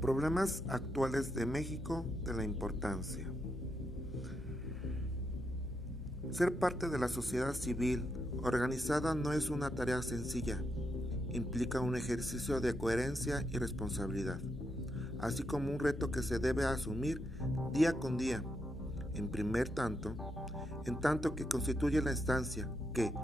Problemas actuales de México de la importancia. Ser parte de la sociedad civil organizada no es una tarea sencilla, implica un ejercicio de coherencia y responsabilidad, así como un reto que se debe asumir día con día. En primer tanto, en tanto que constituye la instancia que,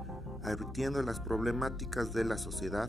advirtiendo las problemáticas de la sociedad,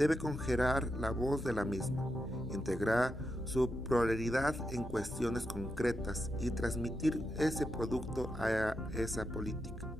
debe congelar la voz de la misma, integrar su pluralidad en cuestiones concretas y transmitir ese producto a esa política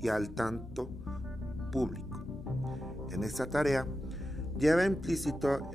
y al tanto público. En esta tarea lleva implícito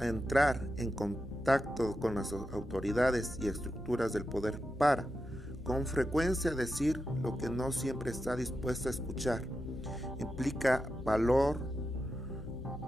entrar en contacto con las autoridades y estructuras del poder para, con frecuencia, decir lo que no siempre está dispuesto a escuchar. Implica valor,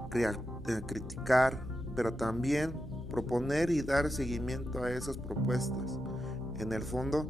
criticar, pero también proponer y dar seguimiento a esas propuestas. En el fondo,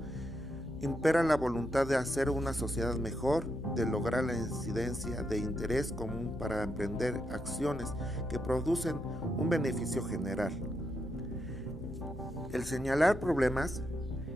impera la voluntad de hacer una sociedad mejor, de lograr la incidencia de interés común para emprender acciones que producen un beneficio general. El señalar problemas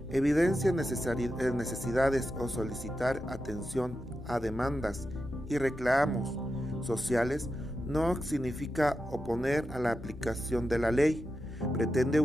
evidencia necesidades o solicitar atención a demandas y reclamos sociales no significa oponer a la aplicación de la ley, pretende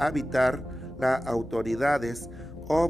evitar las autoridades o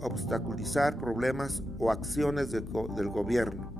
obstaculizar problemas o acciones del gobierno.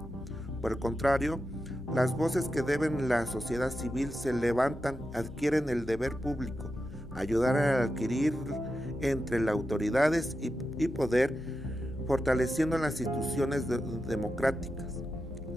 Por el contrario, las voces que deben la sociedad civil se levantan, adquieren el deber público, ayudar a adquirir entre las autoridades y, poder, fortaleciendo las instituciones democráticas.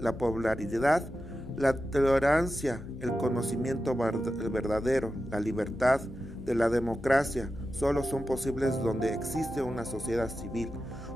La popularidad la tolerancia, el conocimiento verdadero, la libertad de la democracia solo son posibles donde existe una sociedad civil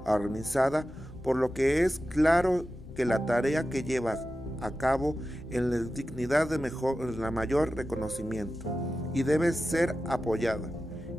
organizada, por lo que es claro que la tarea que lleva a cabo en la dignidad de mejor, la mayor reconocimiento y debe ser apoyada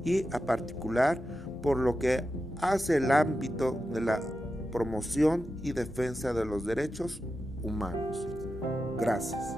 y a particular por lo que hace el ámbito de la promoción y defensa de los derechos humanos. Gracias.